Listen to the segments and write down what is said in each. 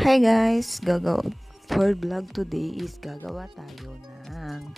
Hi guys! Gagawa, for vlog today is gagawa tayo ng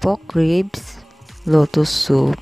pork ribs, lotus soup.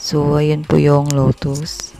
So, ayun po yung lotus.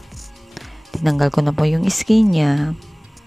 Tinanggal ko na po yung skin niya.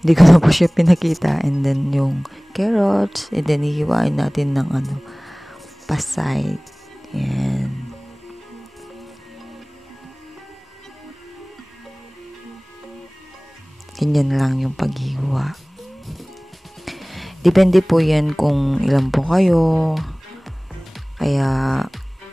Hindi ko na po siya pinakita. And then yung carrots. And then hihiwain natin ng ano, pasay. Yan. Ganyan lang yung paghiwa. Depende po yan kung ilan po kayo. Kaya,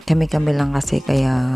kami-kami lang kasi kaya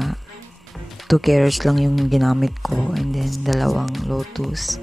two carrots lang yung ginamit ko and then dalawang lotus.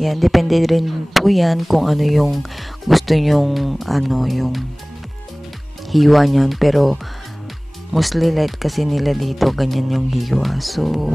Yan, depende rin po yan kung ano yung gusto nyong ano yung hiwa niyan. Pero, mostly light kasi nila dito, ganyan yung hiwa. So,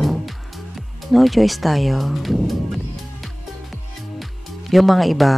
no choice tayo. Yung mga iba,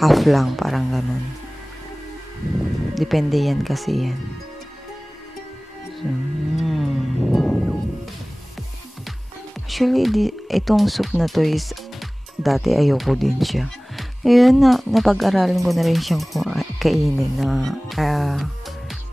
half lang, parang ganun. Depende yan kasi yan. Hmm. Actually, di, itong soup na to is dati ayoko din siya. Ngayon na napag-aralan ko na rin siyang kainin na uh,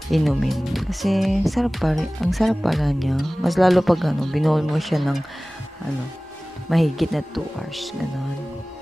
inumin. Kasi sarap pa rin, ang sarap pala niya. Mas lalo pag ano, binuhol mo siya ng ano, mahigit na 2 hours. Ganon.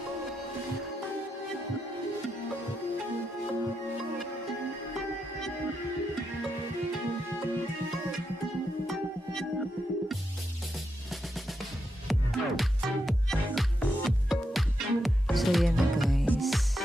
So, yan guys.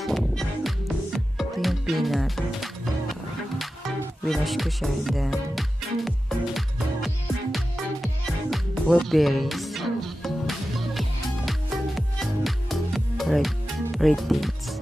Ito yung peanut. Winash ko siya and then wolfberries. Red, red dates.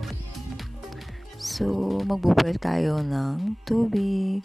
So, magbuboil tayo ng tubig.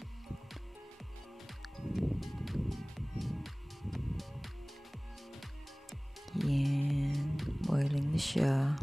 Yan. Boiling na siya.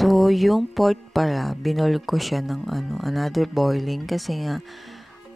So, yung pork pala, binol ko siya ng ano, another boiling kasi nga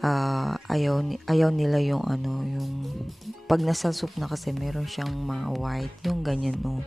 uh, ayaw, ayaw nila yung ano, yung pag nasa soup na kasi meron siyang mga white, yung ganyan no.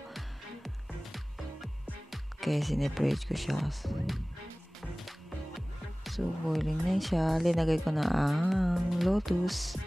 Kaya sineprate ko siya. So, boiling na siya. Linagay ko na ang lotus.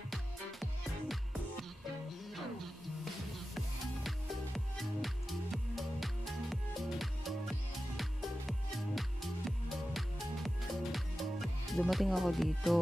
Dumating ako dito,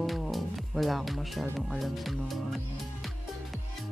wala akong masyadong alam sa mga ano,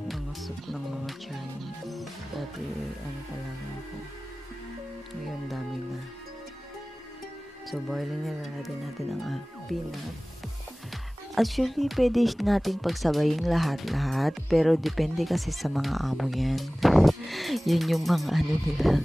mga soup ng mga Chinese. Dati, ano talaga ako. Ngayon, dami na. So, boiling na lalagyan natin ang uh, peanut. Actually, pwede nating pagsabayin lahat-lahat, pero depende kasi sa mga amo yan. Yun yung mga ano nila,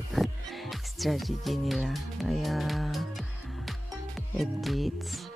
strategy nila. Kaya, edits.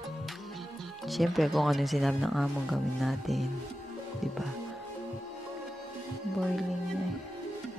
Siyempre, kung ano sinabi ng among gawin natin. Diba? Boiling eh.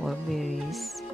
Or berries.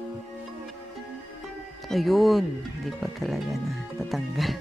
Ayun! Hindi pa talaga na natanggal.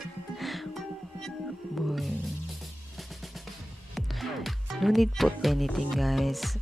Boil. No need put anything, guys.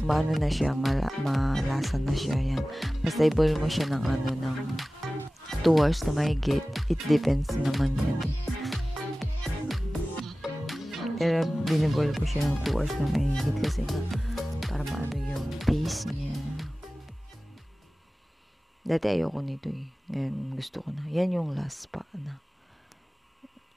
Maano na siya, mala, malasa na siya. Yan. Basta i-boil mo siya ng ano, ng 2 hours na gate. It depends naman yan eh. Pero biniboil ko siya ng 2 hours na may higit kasi para maano yung taste niya. Dati ayoko nito eh. Ngayon gusto ko na. Yan yung last pa na.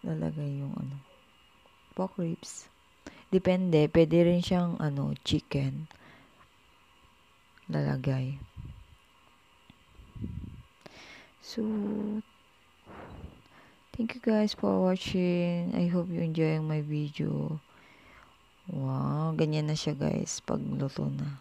Lalagay yung ano. Pork ribs. Depende. Pwede rin siyang ano, chicken. Lalagay. So, Thank you guys for watching. I hope you enjoy my video. Wow, ganyan na siya guys pag luto na.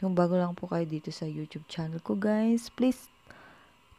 Kung bago lang po kayo dito sa YouTube channel ko guys, please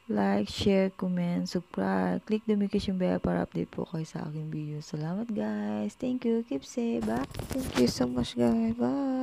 like, share, comment, subscribe, click the notification bell para update po kayo sa aking video. Salamat guys. Thank you. Keep safe. Bye. Thank you so much guys. Bye.